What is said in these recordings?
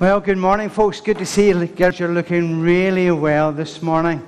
Well, good morning, folks. Good to see you. Girls, you're looking really well this morning.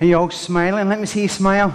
Are you all smiling? Let me see you smile.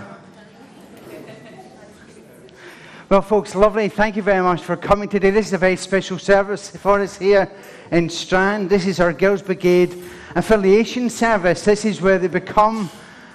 Well, folks, lovely. Thank you very much for coming today. This is a very special service for us here in Strand. This is our Girls Brigade affiliation service. This is where they become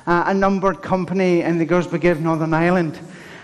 uh, a numbered company in the Girls Brigade of Northern Ireland.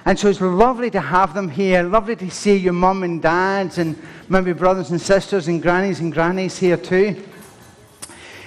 And so it's lovely to have them here. Lovely to see your mum and dads and maybe brothers and sisters and grannies and grannies here too.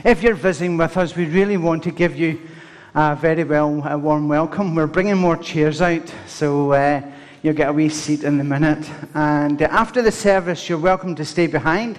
If you're visiting with us, we really want to give you a very well a warm welcome. We're bringing more chairs out, so uh, you'll get a wee seat in a minute. And uh, after the service, you're welcome to stay behind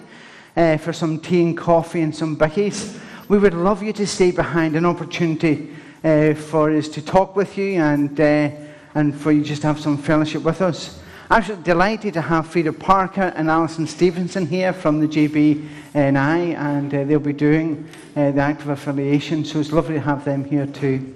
uh, for some tea and coffee and some bickies. We would love you to stay behind, an opportunity uh, for us to talk with you and uh, and for you just to have some fellowship with us. I'm actually delighted to have Frida Parker and Alison Stevenson here from the GBNI, and uh, they'll be doing uh, the of affiliation, so it's lovely to have them here too.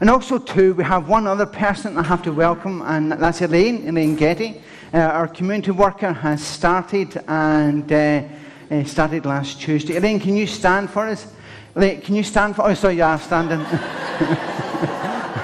And also, too, we have one other person I have to welcome, and that's Elaine, Elaine Getty. Uh, our community worker has started and uh, uh, started last Tuesday. Elaine, can you stand for us? Elaine, can you stand for? Oh, sorry, yeah, standing.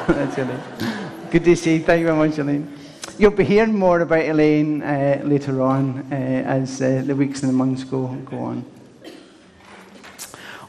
that's Elaine. Good to see you. Thank you very much, Elaine. You'll be hearing more about Elaine uh, later on uh, as uh, the weeks and the months go, go on.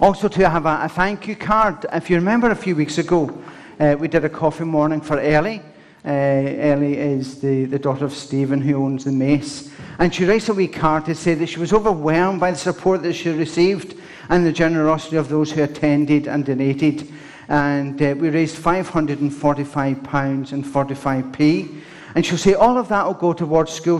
Also, to have a, a, thank you card. If you remember a few weeks ago, uh, we did a coffee morning for Ellie. Uh, Ellie is the, the daughter of Stephen, who owns the Mace. And she writes a wee card to say that she was overwhelmed by the support that she received and the generosity of those who attended and donated and uh, we raised £545 and 45p. And she'll say all of that will go towards school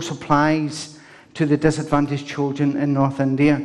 supplies to the disadvantaged children in North India.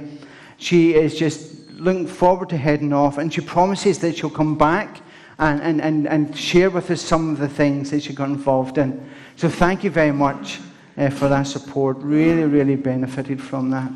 She is just looking forward to heading off, and she promises that she'll come back and, and, and, and share with us some of the things that she got involved in. So thank you very much uh, for that support. Really, really benefited from that.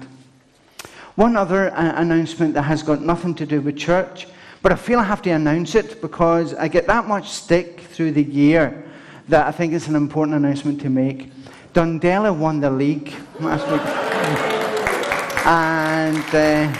One other uh, announcement that has got nothing to do with church but I feel I have to announce it because I get that much stick through the year that I think it's an important announcement to make. Dundela won the league last week. and uh,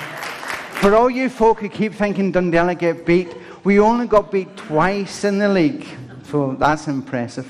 for all you folk who keep thinking Dundela get beat, we only got beat twice in the league. So that's impressive.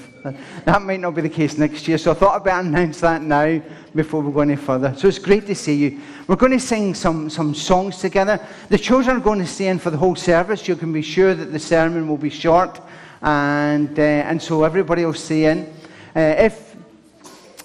That might not be the case next year, so I thought I'd better announce that now before we go any further. So it's great to see you. We're going to sing some, some songs together. The children are going to stay in for the whole service. You can be sure that the sermon will be short, and, uh, and so everybody will stay in. Uh, if,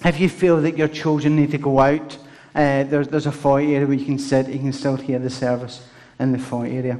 if you feel that your children need to go out, uh, there's, there's a foyer area where you can sit. You can still hear the service in the foyer area.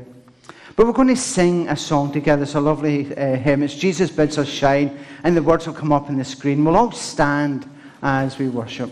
But we're going to sing a song together. It's a lovely uh, hymn. It's Jesus Bids Us Shine, and the words will come up on the screen. We'll all stand as we worship.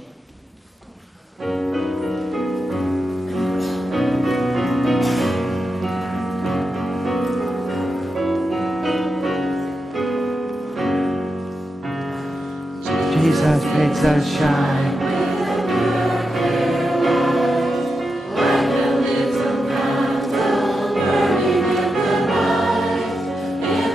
Jesus bids us shine.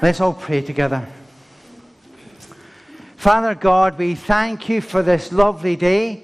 Let's all pray together. Father God, we thank you for this lovely day.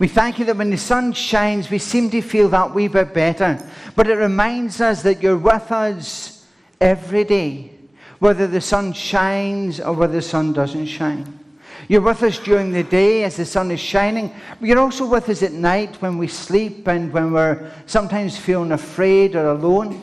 We thank you that when the sun shines, we seem to feel that wee bit better. But it reminds us that you're with us every day, whether the sun shines or whether the sun doesn't shine. You're with us during the day as the sun is shining. But you're also with us at night when we sleep and when we're sometimes feeling afraid or alone.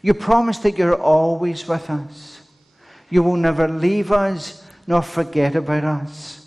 You promise that you're always with us. You will never leave us nor forget about us.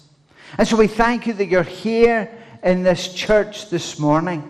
And so we thank you that you're here in this church this morning.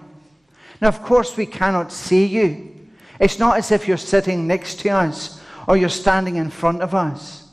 Now, of course, we cannot see you. It's not as if you're sitting next to us or you're standing in front of us.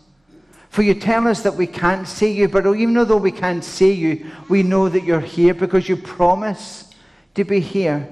For you tell us that we can't see you, but even though we can't see you, we know that you're here because you promise to be here.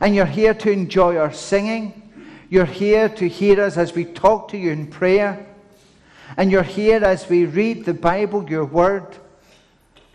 And you're here to enjoy our singing. You're here to hear us as we talk to you in prayer. And you're here as we read the Bible, your word,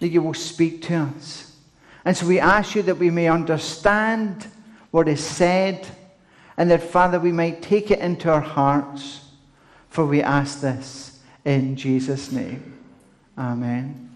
that you will speak to us. And so we ask you that we may understand what is said and that, Father, we might take it into our hearts. For we ask this in Jesus' name. Amen.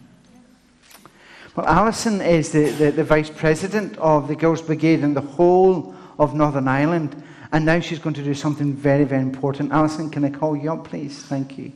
Well, Alison is the, the, the, Vice President of the Girls Brigade in the whole of Northern Ireland, and now she's going to do something very, very important. Alison, can I call you up, please? Thank you.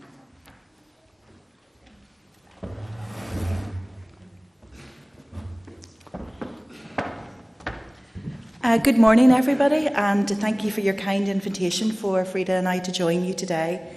Uh, good morning, everybody, and thank you for your kind invitation for Frida and I to join you today.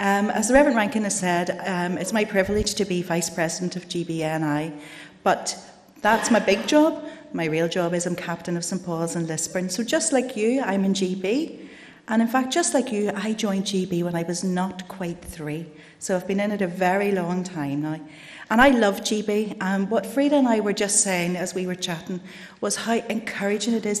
Um, as the Reverend Rankin has said, um, it's my privilege to be Vice President of GBNI, but that's my big job. My real job is I'm Captain of St Paul's in Lisburn. So just like you, I'm in GB. And in fact, just like you, I joined GB when I was not quite three. So I've been in it a very long time now. And I love GB. And what Frida and I were just saying as we were chatting was how encouraging it is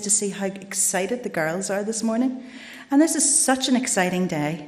to see how excited the girls are this morning. And this is such an exciting day.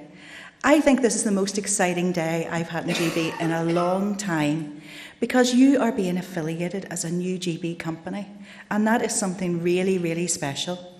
I think this is the most exciting day I've had in GB in a long time because you are being affiliated as a new GB company. And that is something really, really special.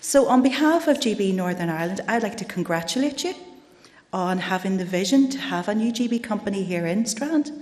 So, on behalf of GB Northern Ireland, I'd like to congratulate you on having the vision to have a new GB company here in Strand.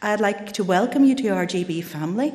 I'd like to welcome you to our GB family.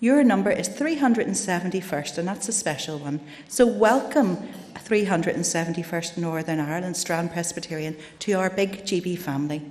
Your number is 371st, and that's a special one. So, welcome 371st Northern Ireland Strand Presbyterian to our big GB family.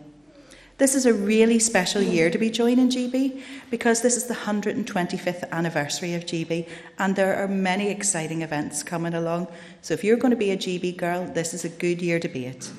This is a really special year to be joining GB because this is the 125th anniversary of GB, and there are many exciting events coming along. So, if you're going to be a GB girl, this is a good year to be it.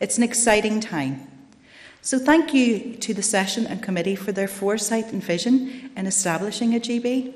It's an exciting time. So, thank you to the session and committee for their foresight and vision in establishing a GB,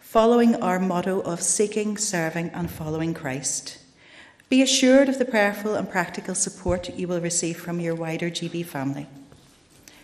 following our motto of seeking, serving, and following Christ. Be assured of the prayerful and practical support you will receive from your wider GB family.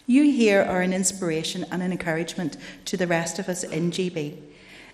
You here are an inspiration and an encouragement to the rest of us in GB.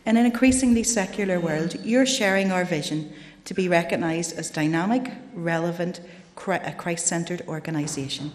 In an increasingly secular world, you're sharing our vision to be recognised as dynamic, relevant, a Christ centred organisation.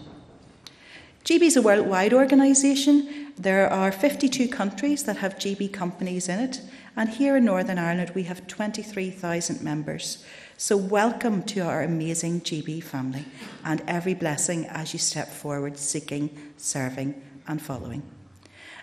GB is a worldwide organisation. There are 52 countries that have GB companies in it, and here in Northern Ireland we have 23,000 members. So, welcome to our amazing GB family and every blessing as you step forward seeking, serving, and following.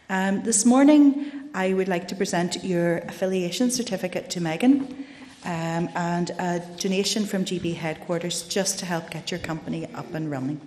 Um, this morning, I would like to present your affiliation certificate to Megan um, and a donation from GB headquarters just to help get your company up and running.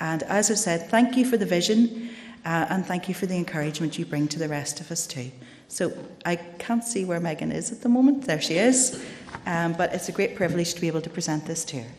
And as I said, thank you for the vision uh, and thank you for the encouragement you bring to the rest of us too. So I can't see where Megan is at the moment. There she is. Um, but it's a great privilege to be able to present this to her.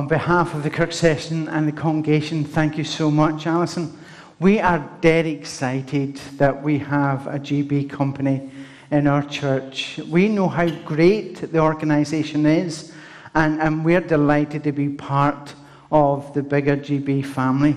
On behalf of the Kirk Session and the congregation, thank you so much, Alison. We are dead excited that we have a GB company in our church. We know how great the organisation is, and, and we're delighted to be part of the bigger GB family.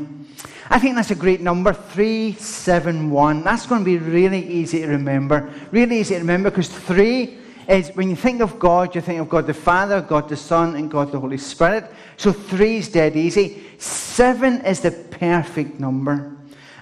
I think that's a great number, 371. That's going to be really easy to remember. Really easy to remember because three is when you think of God, you think of God the Father, God the Son, and God the Holy Spirit. So three is dead easy. Seven is the perfect number.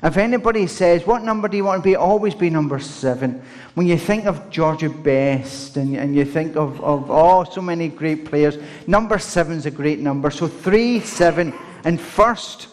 If anybody says, What number do you want to be? Always be number seven. When you think of George Best and, and you think of, of oh, so many great players, number seven is a great number. So three, seven, And first,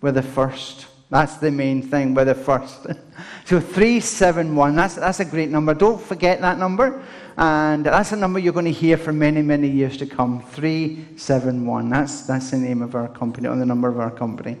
we're the first. That's the main thing. We're the first. so 371, that's, that's a great number. Don't forget that number. And that's a number you're going to hear for many, many years to come. 371. That's, that's the name of our company, or the number of our company.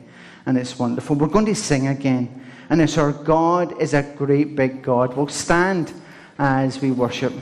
And it's wonderful. We're going to sing again. And it's our God is a great big God. We'll stand as we worship.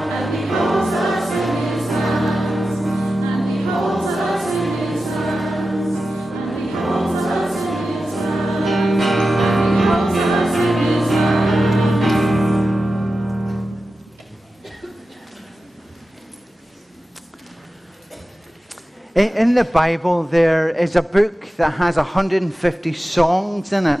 In the Bible, there is a book that has 150 songs in it.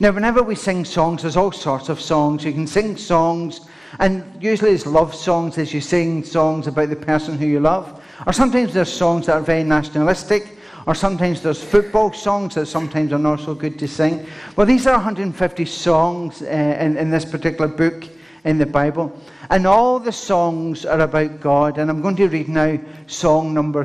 Now, whenever we sing songs, there's all sorts of songs. You can sing songs, and usually it's love songs as you sing songs about the person who you love. Or sometimes there's songs that are very nationalistic, or sometimes there's football songs that sometimes are not so good to sing. Well, these are 150 songs uh, in, in this particular book in the Bible. And all the songs are about God. And I'm going to read now song number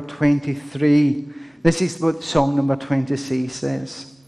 23. This is what song number 23 says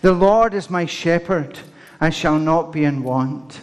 The Lord is my shepherd, I shall not be in want.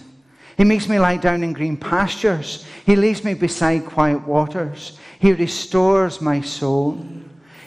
He makes me lie down in green pastures. He leads me beside quiet waters. He restores my soul.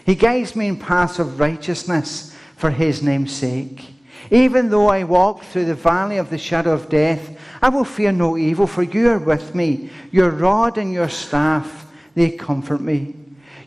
He guides me in paths of righteousness for his name's sake. Even though I walk through the valley of the shadow of death, I will fear no evil, for you are with me. Your rod and your staff, they comfort me.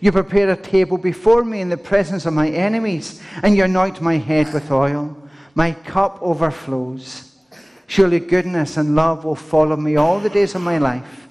You prepare a table before me in the presence of my enemies, and you anoint my head with oil. My cup overflows. Surely goodness and love will follow me all the days of my life,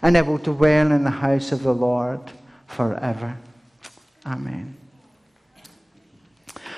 and I will dwell in the house of the Lord forever. Amen.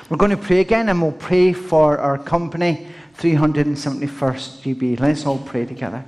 We're going to pray again, and we'll pray for our company 371st GB. Let's all pray together.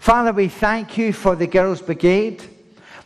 Father, we thank you for the Girls' Brigade.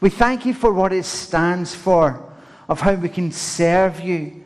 We thank you for what it stands for, of how we can serve you,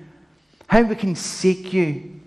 how we can seek you.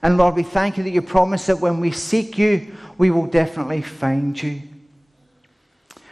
And Lord, we thank you that you promise that when we seek you, we will definitely find you.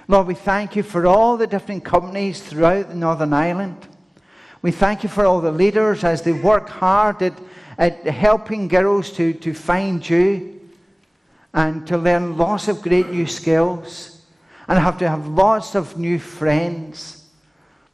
Lord, we thank you for all the different companies throughout the Northern Ireland. We thank you for all the leaders as they work hard at at helping girls to, to find you and to learn lots of great new skills. and have to have lots of new friends.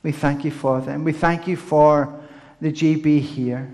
We thank you for them. We thank you for the GB here.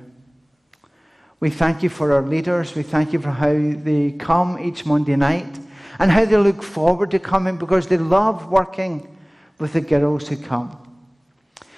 We thank you for our leaders. We thank you for how they come each Monday night and how they look forward to coming because they love working with the girls who come.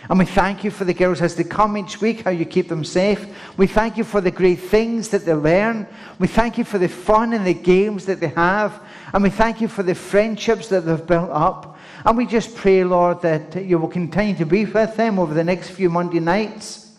And we thank you for the girls as they come each week, how you keep them safe. We thank you for the great things that they learn. We thank you for the fun and the games that they have. And we thank you for the friendships that they've built up. And we just pray, Lord, that you will continue to be with them over the next few Monday nights.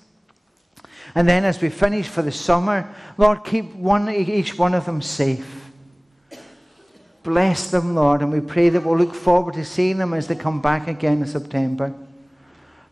And then as we finish for the summer, Lord, keep one, each one of them safe. Bless them, Lord, and we pray that we'll look forward to seeing them as they come back again in September.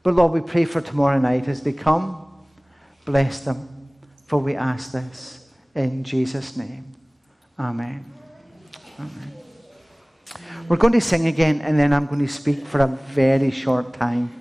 But Lord, we pray for tomorrow night as they come. Bless them, for we ask this in Jesus' name. Amen. Amen. We're going to sing again, and then I'm going to speak for a very short time.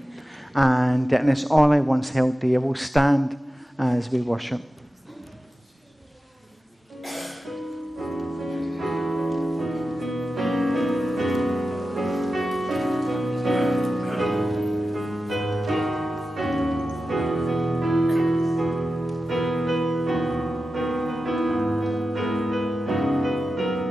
And, and it's all I once held dear. We'll stand as we worship.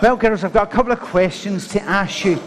Well, girls, I've got a couple of questions to ask you. Do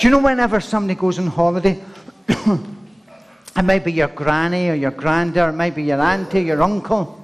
you know whenever somebody goes on holiday, it might be your granny or your granddad, it might be your auntie, your uncle,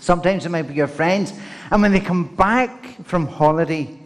sometimes it might be your friends, and when they come back from holiday,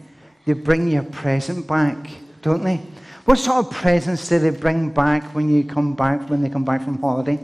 they bring your present back, don't they? What sort of presents do they bring back when you come back, when they come back from holiday?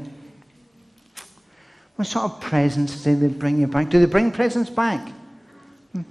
What sort of presents do they bring you back? Do they bring presents back?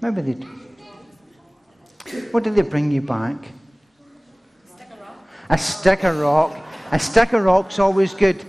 Maybe they do. What did they bring you back? Rock. A stick of rock. A stick of rock's always good.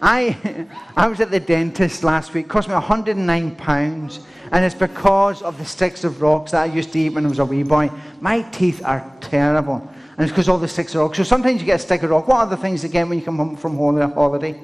I, I was at the dentist last week. It cost me 109 pounds, and it's because of the sticks of rocks that I used to eat when I was a wee boy. My teeth are terrible, and it's because all the sticks of rocks. So sometimes you get a stick of rock. What other things you get when you come home from holiday?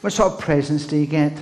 What sort of presents do you get?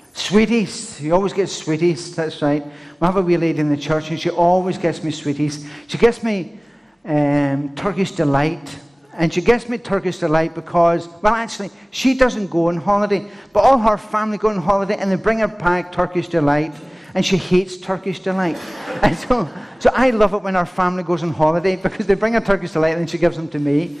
Sweeties. You always get sweeties. That's right. We have a wee lady in the church, and she always gets me sweeties. She gets me um, Turkish delight. And she gets me Turkish delight because, well, actually, she doesn't go on holiday, but all her family go on holiday and they bring her back Turkish delight, and she hates Turkish delight. and so, so I love it when our family goes on holiday because they bring her Turkish delight and she gives them to me.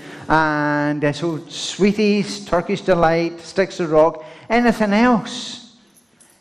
And uh, so, sweeties, Turkish delight, sticks of rock, anything else?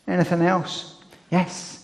Anything else? Yes.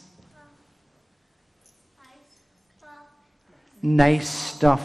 Nice stuff.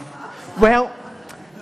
Well,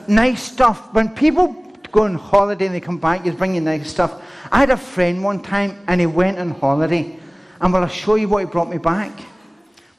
nice stuff. When people go on holiday and they come back, you bring you nice stuff. I had a friend one time and he went on holiday. And will I show you what he brought me back?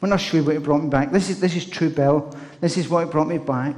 Well, I'll show you what he brought me back. This is, this is true, Bill. This is what he brought me back.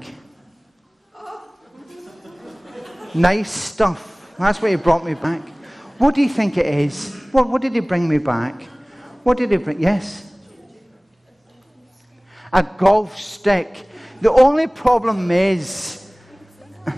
nice stuff. That's what he brought me back. What do you think it is? What, what did he bring me back? What did he bring? Yes? A golf stick. The only problem is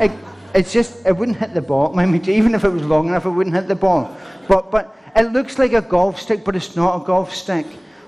it, it's just, it wouldn't hit the ball. I mean, even if it was long enough, it wouldn't hit the ball. But, but it looks like a golf stick, but it's not a golf stick.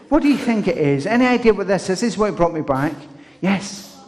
What do you think it is? Any idea what this is? This is what brought me back. Yes.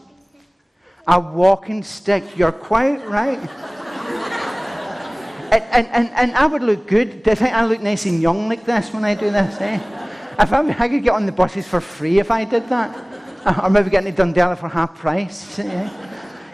A walking stick. You're quite right. and, and, and, and, I would look good. Do you think I look nice and young like this when I do this? Eh? If I, I could get on the buses for free if I did that. Or maybe getting it Dundela for half price. Eh?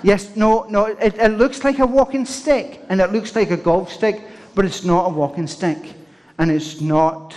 Yes, no, no, it, it looks like a walking stick and it looks like a golf stick, but it's not a walking stick and it's not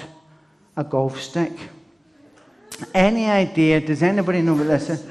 a golf stick. Any idea? Does anybody know what this is?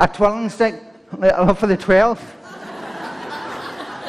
A twirling stick? For the 12th?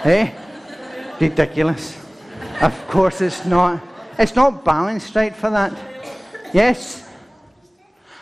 eh? Ridiculous. Of course it's not. It's not balanced right for that. Yes?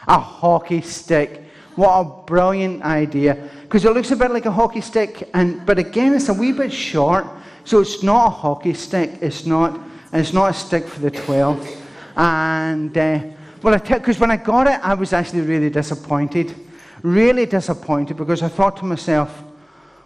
A hockey stick. What a brilliant idea. Because it looks a bit like a hockey stick, and, but again, it's a wee bit short. So it's not a hockey stick. It's not, it's not a stick for the 12. And, uh, well, because when I got it, I was actually really disappointed. Really disappointed because I thought to myself,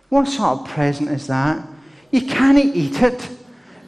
what sort of present is that? You can't eat it.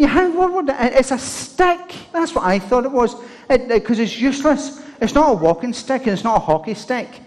What would, it's a stick. That's what I thought it was. Because it, it's useless. It's not a walking stick and it's not a hockey stick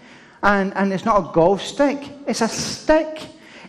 and, and it's not a golf stick, it's a stick.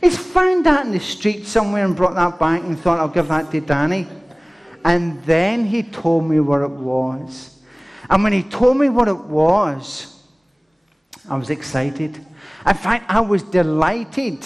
He's found that in the street somewhere and brought that back and thought, I'll give that to Danny. And then he told me what it was. And when he told me what it was, I was excited. In fact, I was delighted.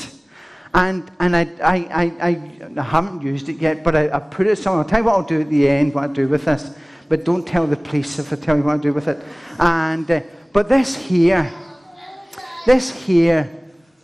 And, and I, I, I, I haven't used it yet, but I, I put it somewhere. I'll tell you what I'll do at the end, what I do with this. But don't tell the police if I tell you what I do with it. And, uh, but this here, this here,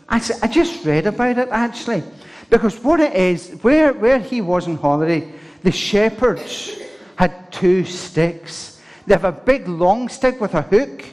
I, I just read about it actually. Because what it is, where, where he was on holiday, the shepherds had two sticks. They have a big long stick with a hook,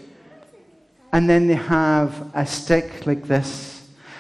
and then they have a stick like this.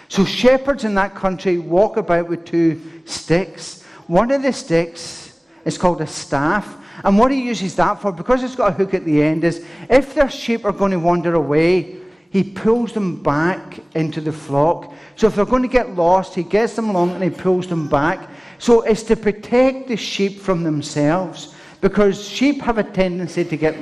So shepherds in that country walk about with two sticks. One of the sticks is called a staff. And what he uses that for, because it's got a hook at the end, is if their sheep are going to wander away, he pulls them back into the flock. So if they're going to get lost, he gets them along and he pulls them back. So it's to protect the sheep from themselves because sheep have a tendency to get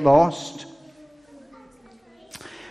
lost.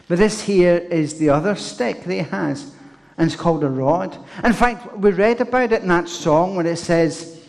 But this here is the other stick that he has, and it's called a rod. In fact, we read about it in that song when it says,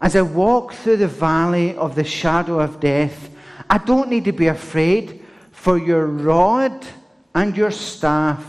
As I walk through the valley of the shadow of death, I don't need to be afraid, for your rod and your staff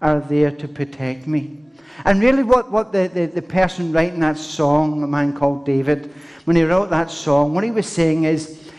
are there to protect me. And really, what, what the, the, the person writing that song, a man called David, when he wrote that song, what he was saying is,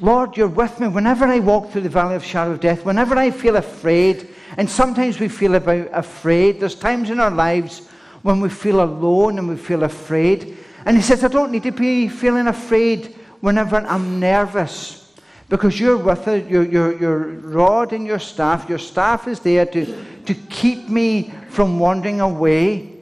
Lord, you're with me whenever I walk through the valley of shadow of death, whenever I feel afraid, and sometimes we feel about afraid. There's times in our lives when we feel alone and we feel afraid. And he says, I don't need to be feeling afraid whenever I'm nervous because you're with us, your, your, your rod and your staff, your staff is there to, to keep me from wandering away,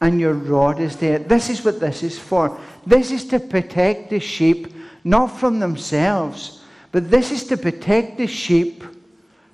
and your rod is there. This is what this is for. This is to protect the sheep, not from themselves, but this is to protect the sheep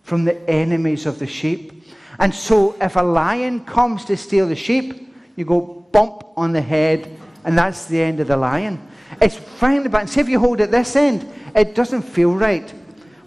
from the enemies of the sheep. And so, if a lion comes to steal the sheep, you go bump on the head, and that's the end of the lion. It's finally back. See if you hold it this end, it doesn't feel right.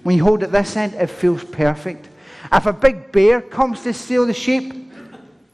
When you hold it this end, it feels perfect. If a big bear comes to steal the sheep,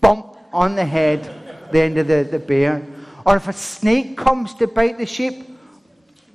bump on the head, the end of the, the bear. Or if a snake comes to bite the sheep,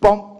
bump,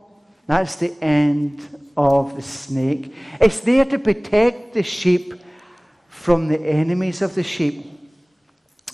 that's the end of the snake. It's there to protect the sheep from the enemies of the sheep.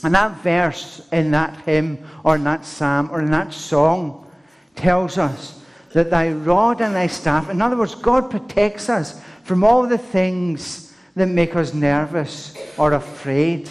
And that verse in that hymn or in that psalm or in that song tells us that thy rod and thy staff, in other words, God protects us from all the things that make us nervous or afraid.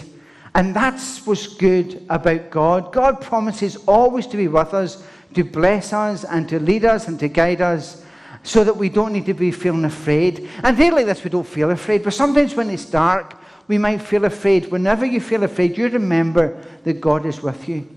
And that's what's good about God. God promises always to be with us, to bless us, and to lead us and to guide us so that we don't need to be feeling afraid. And like this, we don't feel afraid. But sometimes when it's dark, we might feel afraid. Whenever you feel afraid, you remember that God is with you.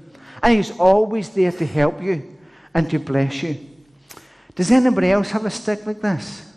And He's always there to help you and to bless you. Does anybody else have a stick like this?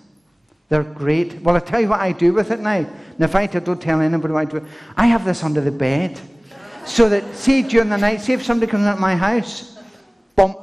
They're great. Well, I'll tell you what I do with it now. And if I don't tell anybody what I do, I have this under the bed. So that, see, during the night, see if somebody comes at my house, bump,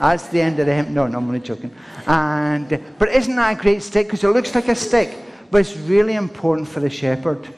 that's the end of the hymn. No, no, I'm only joking. And, but isn't that a great stick? Because it looks like a stick, but it's really important for the shepherd.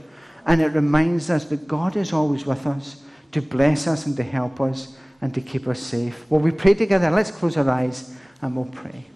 And it reminds us that God is always with us to bless us and to help us and to keep us safe. Well, we pray together. Let's close our eyes and we'll pray.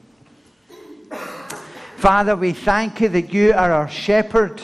Father, we thank you that you are our shepherd.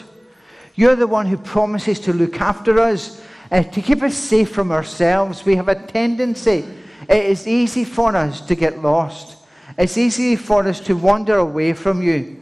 You're the one who promises to look after us, uh, to keep us safe from ourselves. We have a tendency, it is easy for us to get lost. It's easy for us to wander away from you.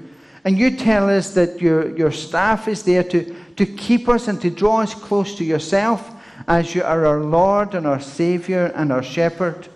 And you tell us that your, your staff is there to, to keep us and to draw us close to yourself as you are our Lord and our Savior and our Shepherd.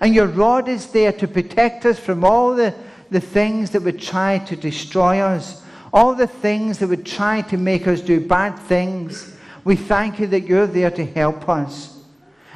And your rod is there to protect us from all the, the things that would try to destroy us, all the things that would try to make us do bad things. We thank you that you're there to help us.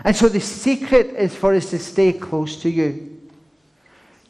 And so the secret is for us to stay close to you,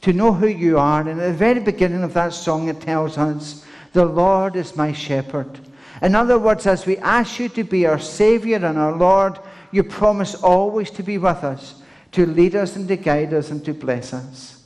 to know who you are. And at the very beginning of that song, it tells us, The Lord is my shepherd. In other words, as we ask you to be our Savior and our Lord, you promise always to be with us, to lead us and to guide us and to bless us.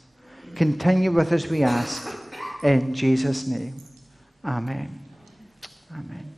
Continue with us, we ask, in Jesus' name. Amen. Amen.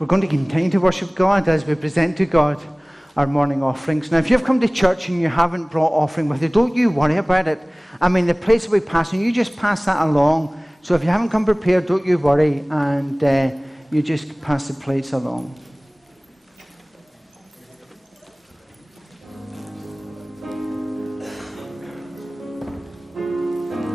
We're going to continue to worship God as we present to God our morning offerings. Now, if you've come to church and you haven't brought offering with you, don't you worry about it. I mean, the place will be passing, you just pass that along. So if you haven't come prepared, don't you worry, and uh, you just pass the plates along.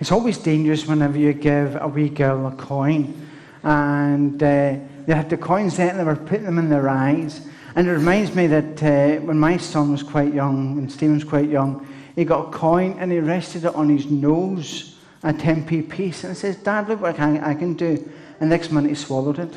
It's always dangerous whenever you give a wee girl a coin. And uh, they had the coins there and they were putting them in their eyes. And it reminds me that uh, when my son was quite young, when Stephen was quite young, he got a coin and he rested it on his nose, a 10p piece. And he says, Dad, look what I can, I can do. And next minute he swallowed it.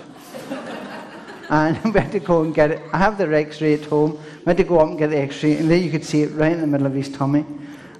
and we had to go and get it. I have the x-ray at home. We had to go up and get the x-ray, and there you could see it right in the middle of his tummy.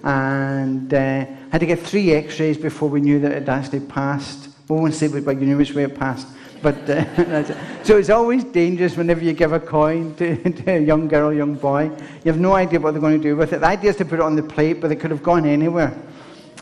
And uh, had to get three x-rays before we knew that it actually passed. We won't say but you knew which way it passed. But uh, so it's always dangerous whenever you give a coin to, to, a young girl, young boy. You have no idea what they're going to do with it. The idea is to put it on the plate, but it could have gone anywhere.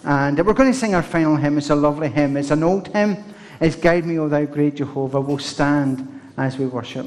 And we're going to sing our final hymn. It's a lovely hymn. It's an old hymn. It's Guide Me, O Thou Great Jehovah. We'll stand as we worship.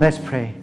Let's pray.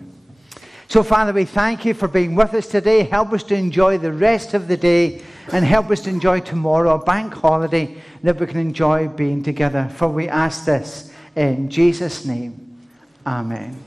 So, Father, we thank you for being with us today. Help us to enjoy the rest of the day and help us to enjoy tomorrow, a bank holiday, that we can enjoy being together. For we ask this in Jesus' name. Amen.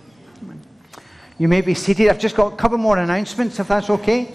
You may be seated. I've just got a couple more announcements, if that's okay.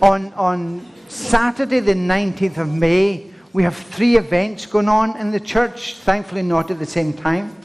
On, on Saturday, the 19th of May, we have three events going on in the church, thankfully, not at the same time.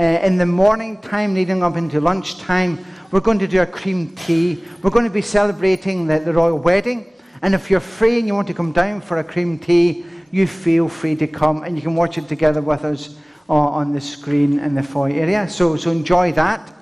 Uh, in the morning time leading up into lunchtime, we're going to do a cream tea. We're going to be celebrating the, the royal wedding. And if you're free and you want to come down for a cream tea, you feel free to come and you can watch it together with us uh, on the screen in the foyer area. So, so enjoy that.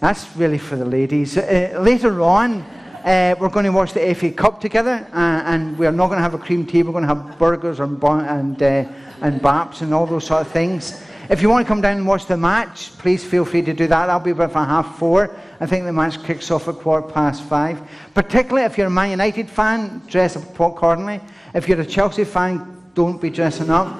That's really for the ladies. Uh, later on, uh, we're going to watch the FA Cup together, uh, and we're not going to have a cream tea. We're going to have burgers and and uh, and baps and all those sort of things. If you want to come down and watch the match, please feel free to do that. I'll be about half four. I think the match kicks off at quarter past five. Particularly if you're a Man United fan, dress up accordingly. If you're a Chelsea fan, don't be dressing up.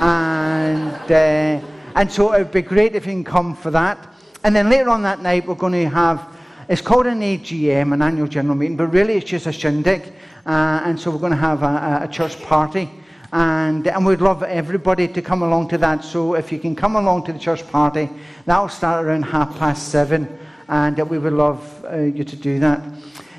and, uh, and so it would be great if you can come for that. And then later on that night, we're going to have, it's called an AGM, an annual general meeting, but really it's just a shindig. Uh, and so we're going to have a, a church party. And, and we'd love everybody to come along to that. So if you can come along to the church party, that'll start around half past seven, and we would love uh, you to do that.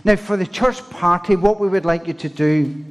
Now, for the church party, what we would like you to do,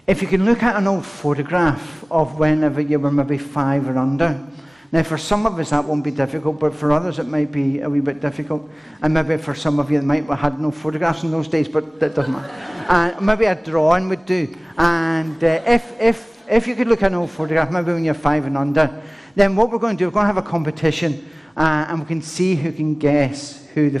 if you can look at an old photograph of whenever you were maybe five or under. Now, for some of us, that won't be difficult, but for others, it might be a wee bit difficult. And maybe for some of you, it might have had no photographs in those days, but that doesn't matter. And maybe a drawing would do. And uh, if, if, if you could look at an old photograph, maybe when you're five and under, then what we're going to do, we're going to have a competition uh, and we can see who can guess who the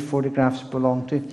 photographs belong to.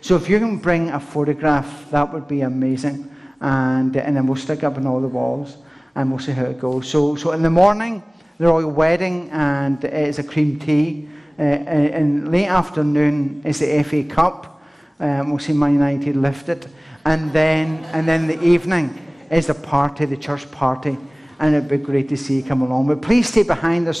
So if you can bring a photograph, that would be amazing. And, and then we'll stick up on all the walls and we'll see how it goes. So, so in the morning, the royal wedding and it's a cream tea. Uh, in late afternoon is the FA Cup. Um, we'll see Man United lift it. And then, and then the evening is the party, the church party. And it'd be great to see you come along. But please stay behind. There's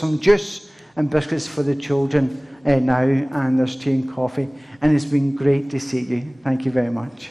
some juice and biscuits for the children uh, now, and there's tea and coffee. And it's been great to see you. Thank you very much.